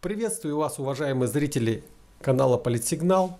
Приветствую вас, уважаемые зрители канала Политсигнал,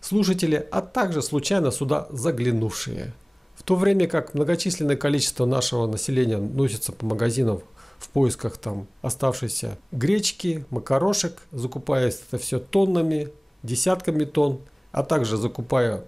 слушатели, а также случайно сюда заглянувшие. В то время как многочисленное количество нашего населения носится по магазинам в поисках там оставшейся гречки, макарошек, закупая это все тоннами, десятками тонн, а также закупая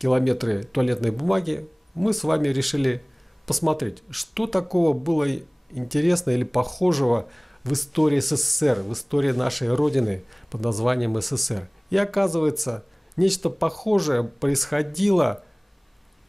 километры туалетной бумаги, мы с вами решили посмотреть, что такого было интересного или похожего в истории СССР, в истории нашей Родины под названием СССР. И оказывается, нечто похожее происходило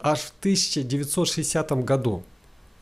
аж в 1960 году.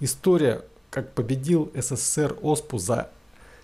История, как победил СССР ОСПУ за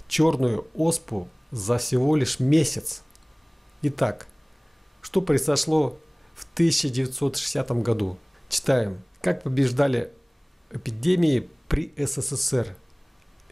черную ОСПУ за всего лишь месяц. Итак, что произошло в 1960 году? Читаем. Как побеждали эпидемии при СССР.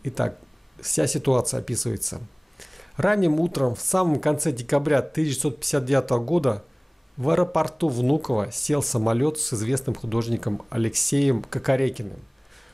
Итак, вся ситуация описывается. Ранним утром, в самом конце декабря 1959 года, в аэропорту Внуково сел самолет с известным художником Алексеем Кокорекиным.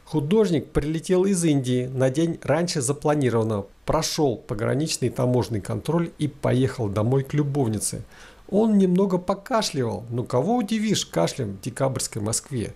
Художник прилетел из Индии на день раньше запланированного, прошел пограничный таможенный контроль и поехал домой к любовнице. Он немного покашливал, но кого удивишь кашлем в декабрьской Москве?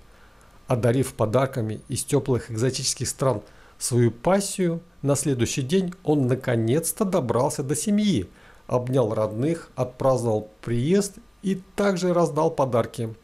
Одарив подарками из теплых экзотических стран – свою пассию, на следующий день он наконец-то добрался до семьи, обнял родных, отпраздновал приезд и также раздал подарки.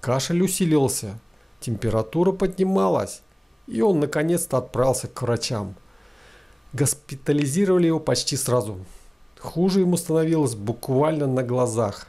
Кашель усилился, температура поднималась, и он наконец-то отправился к врачам. Госпитализировали его почти сразу. Хуже ему становилось буквально на глазах.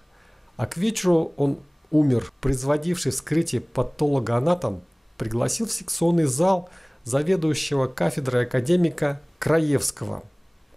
А к вечеру он умер. Производивший вскрытие патологоанатом пригласил в секционный зал – заведующего кафедрой академика Краевского.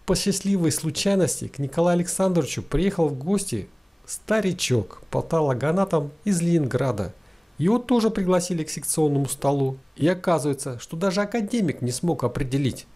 По счастливой случайности к Николаю Александровичу приехал в гости старичок, патологоанатом из Ленинграда. Его тоже пригласили к секционному столу. И оказывается, что даже академик не смог определить,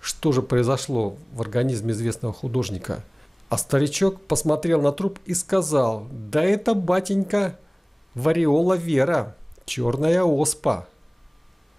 что же произошло в организме известного художника. А старичок посмотрел на труп и сказал, да это, батенька, вариола вера, черная оспа.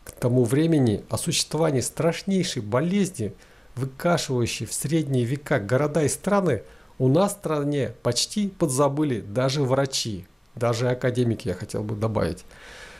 К тому времени о существовании страшнейшей болезни, выкашивающей в средние века города и страны, у нас в стране почти подзабыли даже врачи, даже академики, я хотел бы добавить.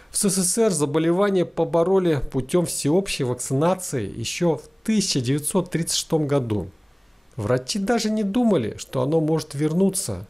В СССР заболевание побороли путем всеобщей вакцинации еще в 1936 году. Врачи даже не думали, что оно может вернуться,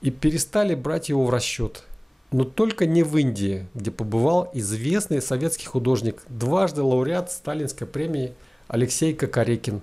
и перестали брать его в расчет – но только не в Индии, где побывал известный советский художник, дважды лауреат Сталинской премии Алексей Кокорекин.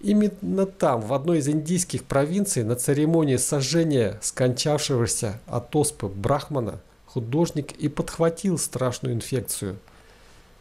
Именно там, в одной из индийских провинций, на церемонии сожжения скончавшегося от оспы Брахмана, художник и подхватил страшную инфекцию.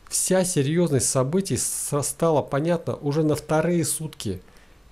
Вся серьезность событий стала понятна уже на вторые сутки.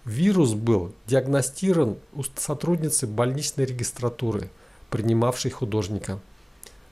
Вирус был диагностирован у сотрудницы больничной регистратуры, принимавшей художника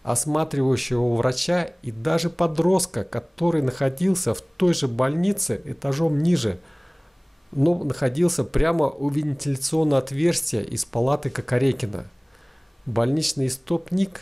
осматривающего врача и даже подростка, который находился в той же больнице этажом ниже, но находился прямо у вентиляционного отверстия из палаты Кокорекина. Больничный стопник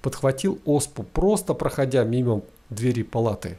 подхватил оспу, просто проходя мимо двери палаты.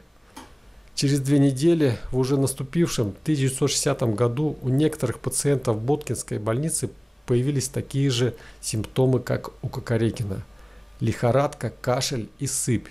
Через две недели, в уже наступившем 1960 году, у некоторых пациентов Боткинской больницы появились такие же симптомы, как у Кокорекина – лихорадка, кашель и сыпь.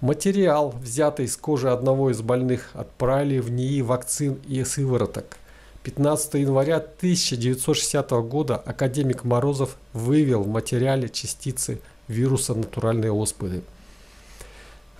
Материал, взятый из кожи одного из больных, отправили в НИИ вакцин и сывороток. 15 января 1960 года академик Морозов вывел в материале частицы вируса натуральной оспы.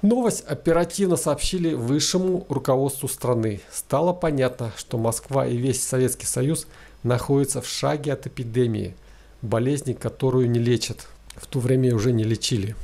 Новость оперативно сообщили высшему руководству страны. Стало понятно, что Москва и весь Советский Союз находятся в шаге от эпидемии, болезни, которую не лечат в то время уже не лечили,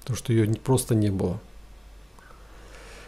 потому что ее просто не было.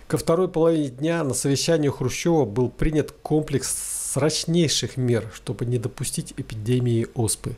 Ко второй половине дня на совещании Хрущева был принят комплекс срочнейших мер, чтобы не допустить эпидемии оспы.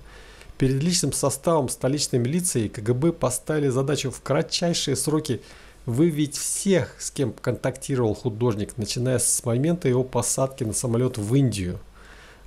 Перед личным составом столичной милиции КГБ поставили задачу в кратчайшие сроки выявить всех, с кем контактировал художник, начиная с момента его посадки на самолет в Индию –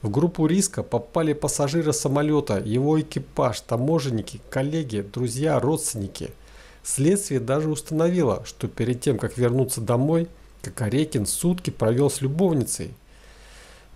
в группу риска попали пассажиры самолета, его экипаж, таможенники, коллеги, друзья, родственники. Следствие даже установило, что перед тем, как вернуться домой, Кокорекин сутки провел с любовницей.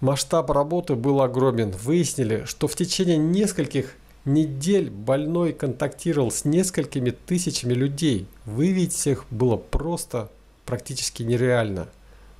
Масштаб работы был огромен. Выяснили, что в течение нескольких недель больной контактировал с несколькими тысячами людей. Выявить всех было просто практически нереально.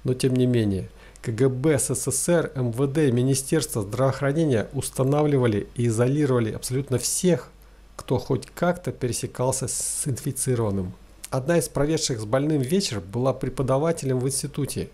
Но тем не менее, КГБ СССР, МВД, Министерство здравоохранения устанавливали и изолировали абсолютно всех, кто хоть как-то пересекался с инфицированным. Одна из проведших с больным вечер была преподавателем в институте,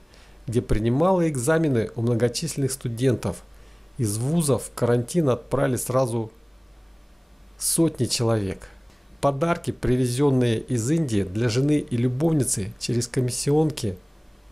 где принимала экзамены у многочисленных студентов. Из вузов в карантин отправили сразу сотни человек. Подарки, привезенные из Индии для жены и любовницы через комиссионки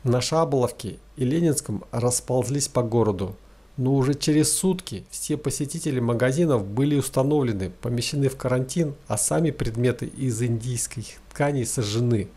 на Шаболовке и Ленинском расползлись по городу. Но уже через сутки все посетители магазинов были установлены, помещены в карантин, а сами предметы из индийских тканей сожжены.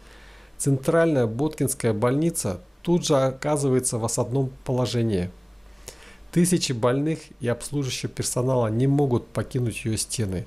Центральная Боткинская больница тут же оказывается в осадном положении. Тысячи больных и обслуживающего персонала не могут покинуть ее стены.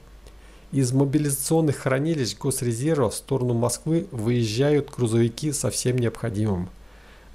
Из мобилизационных хранилищ Госрезерва в сторону Москвы выезжают грузовики со всем необходимым.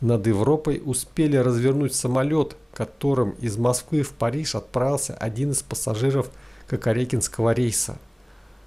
Над Европой успели развернуть самолет, которым из Москвы в Париж отправился один из пассажиров Кокорекинского рейса.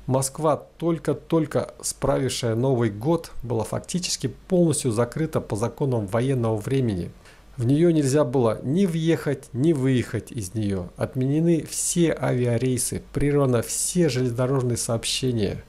Москва, только-только справившая Новый год, была фактически полностью закрыта по законам военного времени – в нее нельзя было ни въехать, ни выехать из нее. Отменены все авиарейсы, прервано все железнодорожные сообщения,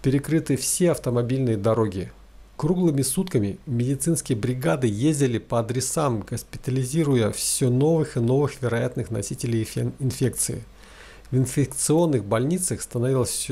перекрыты все автомобильные дороги. Круглыми сутками медицинские бригады ездили по адресам, госпитализируя все новых и новых вероятных носителей инфекции. В инфекционных больницах становилось,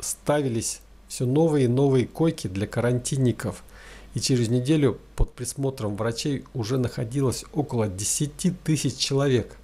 ставились все новые и новые койки для карантинников – и через неделю под присмотром врачей уже находилось около 10 тысяч человек.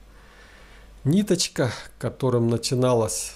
Ниточка, которым начиналась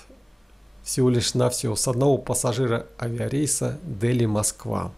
всего лишь навсего с одного пассажира авиарейса Дели-Москва.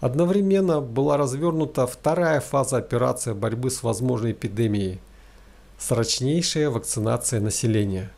Одновременно была развернута вторая фаза операции борьбы с возможной эпидемией – срочнейшая вакцинация населения.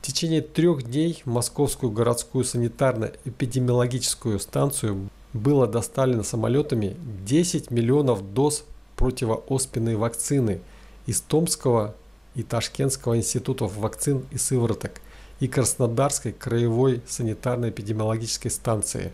В течение трех дней Московскую городскую санитарно-эпидемиологическую станцию было доставлено самолетами 10 миллионов доз противооспенной вакцины из Томского и Ташкентского институтов вакцин и сывороток и Краснодарской краевой санитарно-эпидемиологической станции,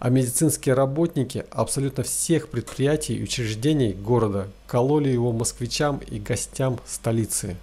а медицинские работники абсолютно всех предприятий и учреждений города кололи его москвичам и гостям столицы.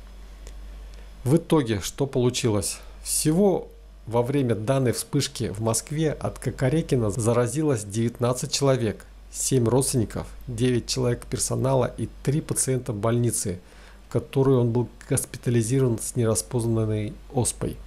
В итоге что получилось? Всего во время данной вспышки в Москве от Кокорекина заразилось 19 человек, 7 родственников, 9 человек персонала и 3 пациента больницы, в которую он был госпитализирован с нераспознанной оспой.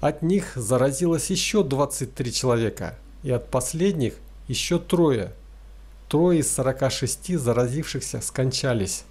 От них заразилось еще 23 человека, и от последних еще трое. Трое из 46 заразившихся скончались.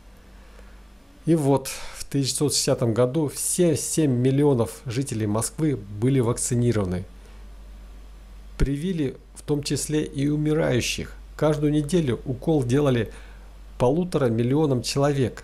И вот в 1960 году все 7 миллионов жителей Москвы были вакцинированы. Привили в том числе и умирающих. Каждую неделю укол делали полутора миллионам человек,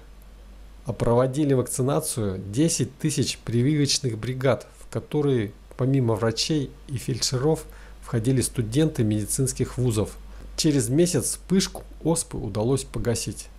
а проводили вакцинацию 10 тысяч прививочных бригад, в которые помимо врачей и фельдшеров входили студенты медицинских вузов. Через месяц вспышку оспы удалось погасить.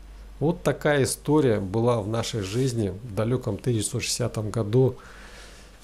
Вот такая история была в нашей жизни в далеком 1960 году,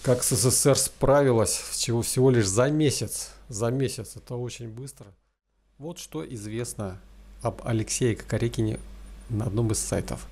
как СССР справилась всего, всего лишь за месяц. За месяц, это очень быстро. Вот что известно об Алексее Кокорекине на одном из сайтов.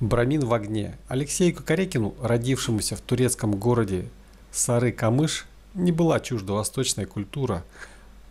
Брамин в огне. Алексею Кокорекину, родившемуся в турецком городе Сары-Камыш, не была чужда восточная культура –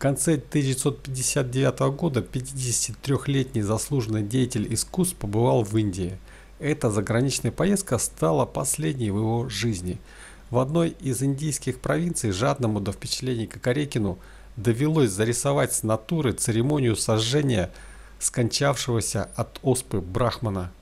конце 1959 года 53-летний заслуженный деятель искусств побывал в Индии. Эта заграничная поездка стала последней в его жизни. В одной из индийских провинций жадному до впечатлений Кокорекину довелось зарисовать с натуры церемонию сожжения скончавшегося от оспы Брахмана.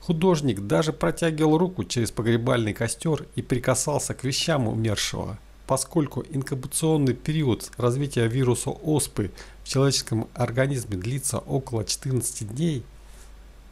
Художник даже протягивал руку через погребальный костер и прикасался к вещам умершего – поскольку инкубационный период развития вируса оспы в человеческом организме длится около 14 дней,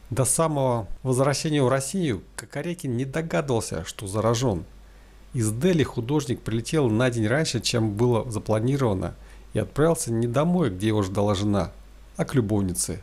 до самого возвращения в Россию Кокорекин не догадывался, что заражен. Из Дели художник прилетел на день раньше, чем было запланировано, и отправился не домой, где его ждала жена, а к любовнице.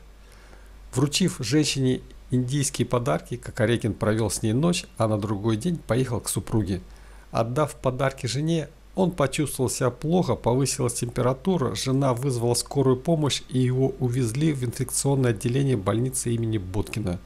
Вручив женщине индийские подарки, Кокорекин провел с ней ночь, а на другой день поехал к супруге. Отдав подарки жене, он почувствовал себя плохо, повысилась температура, жена вызвала скорую помощь и его увезли в инфекционное отделение больницы имени Боткина.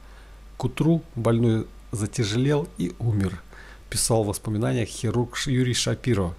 К утру больной затяжелел и умер, писал в воспоминаниях хирург Юрий Шапиро.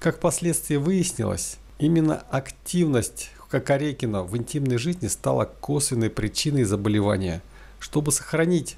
Как последствие выяснилось, именно активность Кокорекина в интимной жизни стала косвенной причиной заболевания. Чтобы сохранить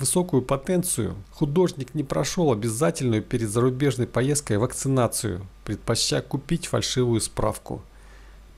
высокую потенцию, художник не прошел обязательную перед зарубежной поездкой вакцинацию, предпочтя купить фальшивую справку.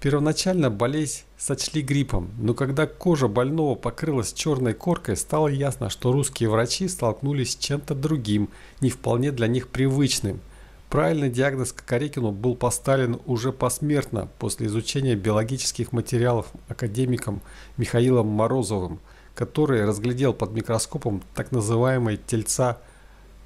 Первоначально болезнь сочли гриппом, но когда кожа больного покрылась черной коркой, стало ясно, что русские врачи столкнулись с чем-то другим, не вполне для них привычным – Правильный диагноз Кокорекину был поставлен уже посмертно после изучения биологических материалов академиком Михаилом Морозовым, который разглядел под микроскопом так называемые тельца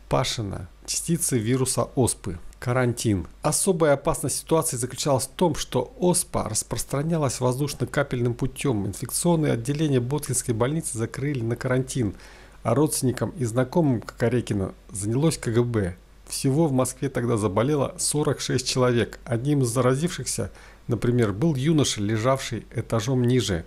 Пашина, частицы вируса оспы. Карантин. Особая опасность ситуации заключалась в том, что оспа распространялась воздушно-капельным путем. Инфекционные отделения Боткинской больницы закрыли на карантин, а родственникам и знакомым Кокорекина занялось КГБ. Всего в Москве тогда заболело 46 человек. Одним из заразившихся, например, был юноша, лежавший этажом ниже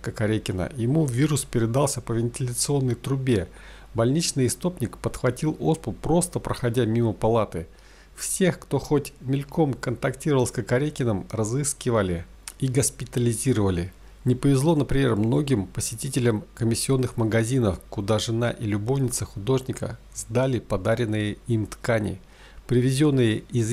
Кокорекина. Ему вирус передался по вентиляционной трубе. Больничный истопник подхватил оспу, просто проходя мимо палаты. Всех, кто хоть мельком контактировал с Кокорекиным, разыскивали и госпитализировали. Не повезло, например, многим посетителям комиссионных магазинов, куда жена и любовница художника сдали подаренные им ткани – Привезенные из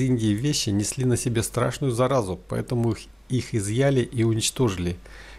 Индии вещи несли на себе страшную заразу, поэтому их, их изъяли и уничтожили.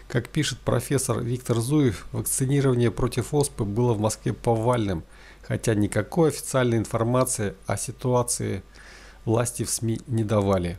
Как пишет профессор Виктор Зуев, вакцинирование против оспы было в Москве повальным, хотя никакой официальной информации о ситуации власти в СМИ не давали.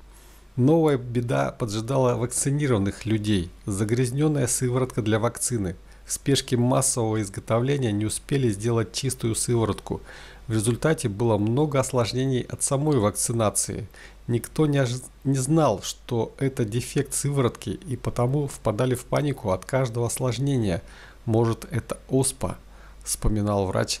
Новая беда поджидала вакцинированных людей. Загрязненная сыворотка для вакцины. В спешке массового изготовления не успели сделать чистую сыворотку – в результате было много осложнений от самой вакцинации. Никто не, не знал, что это дефект сыворотки и потому впадали в панику от каждого осложнения. Может это оспа, вспоминал врач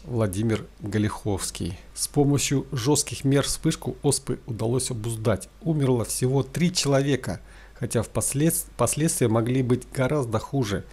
Владимир Галиховский. С помощью жестких мер вспышку оспы удалось обуздать. Умерло всего три человека, хотя впоследствии могли быть гораздо хуже.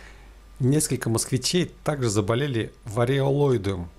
Несколько москвичей также заболели вариолоидом,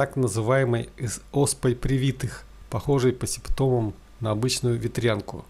так называемой оспой привитых, похожей по симптомам на обычную ветрянку.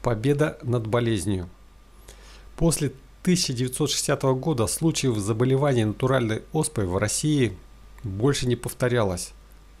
Победа над болезнью. После 1960 года случаев заболевания натуральной оспой в России больше не повторялось.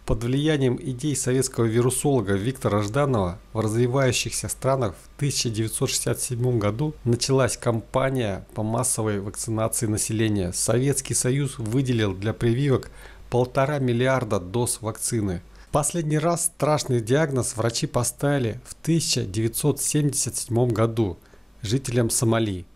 Под влиянием идей советского вирусолога Виктора Жданова в развивающихся странах в 1967 году началась кампания по массовой вакцинации населения. Советский Союз выделил для прививок полтора миллиарда доз вакцины. Последний раз страшный диагноз врачи поставили в 1977 году жителям Сомали.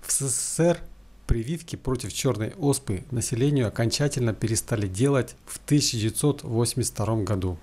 В СССР прививки против черной оспы населению окончательно перестали делать в 1982 году.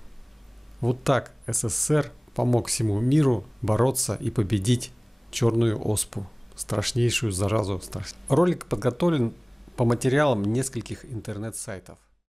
Вот так СССР помог всему миру бороться и победить черную оспу, страшнейшую заразу. Ролик подготовлен по материалам нескольких интернет-сайтов.